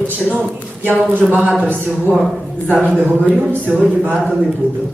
Отче, ну, я вам вже багато всього завжди говорю, сьогодні багато не буду.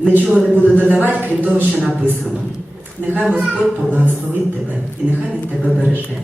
Нічого не буду додавати, крім того, що написано. Нехай Господь поблагословить тебе і нехай Він тебе береже.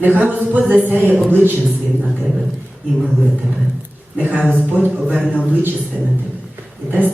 Нехай Господь засяє обличчям своїм на тебе і милує тебе. Нехай Господь оберне обличчя своє на тебе і дасть.